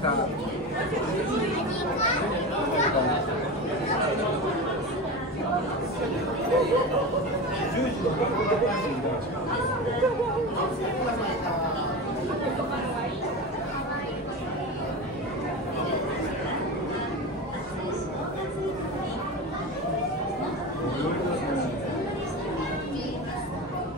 た。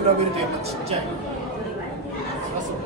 比べるとやっぱちっちゃい。そりゃそう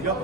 いや、赤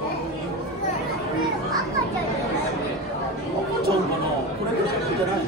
ちゃんかな。これでじゃない。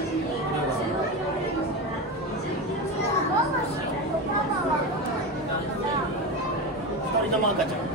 二人とも赤ちゃん。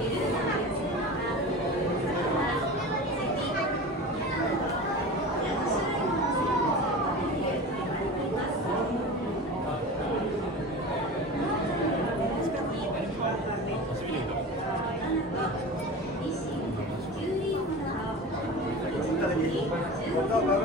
イ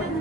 ル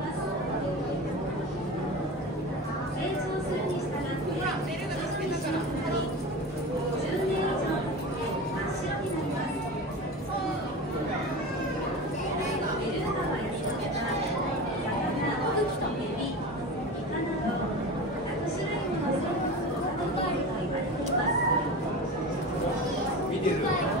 ける。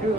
真っ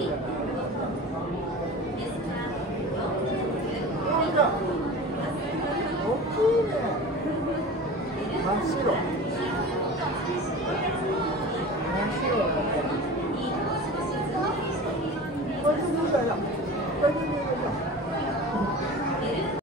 白。